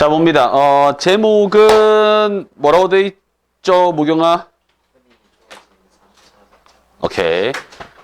자, 봅니다. 어, 제목은 뭐라고 돼 있죠, 무경아? 오케이.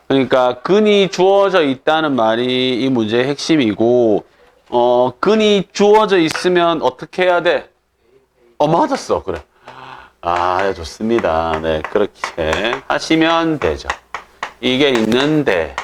그러니까 근이 주어져 있다는 말이 이 문제의 핵심이고, 어, 근이 주어져 있으면 어떻게 해야 돼? 어, 맞았어. 그래. 아, 네, 좋습니다. 네, 그렇게 하시면 되죠. 이게 있는데,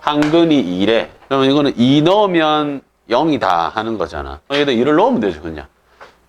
한근이 2래. 그러면 이거는 2 넣으면 0이다 하는 거잖아. 여기다 2를 넣으면 되죠, 그냥.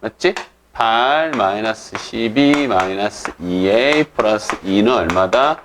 맞지? 8 마이너스 12 마이너스 2a 플러스 2는 얼마다?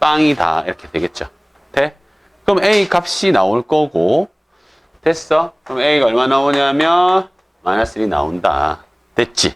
빵이다. 이렇게 되겠죠. 돼? 그럼 a 값이 나올 거고, 됐어? 그럼 a가 얼마 나오냐면, 마이너스 1이 나온다. 됐지?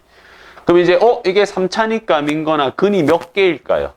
그럼 이제, 어? 이게 3차니까 민거나 근이 몇 개일까요?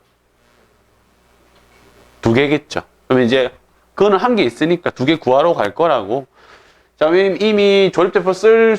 두 개겠죠. 그럼 이제, 그거는 한 개 있으니까 두 개 구하러 갈 거라고. 자, 이미- 조립대표 쓸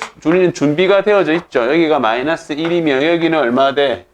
준비가 되어져 있죠. 여기가 마이너스 1이면 여기는 얼마 돼?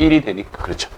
1이 되니까. 그렇죠.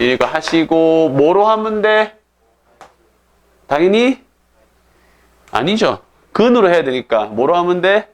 이거 하시고, 뭐로 하면 돼? 당연히? 아니죠. 근으로 해야 되니까. 뭐로 하면 돼?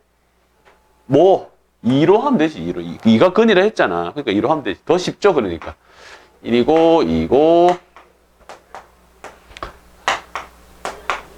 뭐? 2로 하면 되지, 2로. 2가 근이라 했잖아. 그러니까 2로 하면 되지. 더 쉽죠, 그러니까. 1이고, 2고.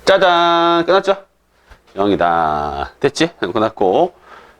짜잔! 끝났죠? 0이다. 됐지? 끝났고.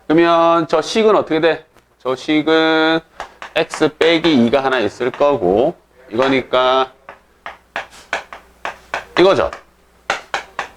그러면 저 식은 어떻게 돼? 저 식은 x 빼기 2가 하나 있을 거고, 이거니까, 이거죠?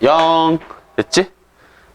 0. 됐지?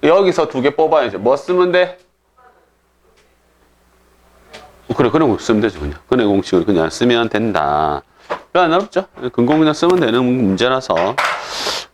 여기서 두 개 뽑아야죠. 뭐 쓰면 돼? 그래, 그런 거 쓰면 되죠, 그냥. 근의 공식을 그냥 쓰면 된다. 별로 안 어렵죠? 근공 그냥 쓰면 되는 문제라서.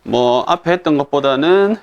뭐, 앞에 했던 것보다는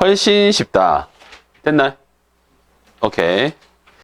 훨씬 쉽다. 됐나요? 오케이.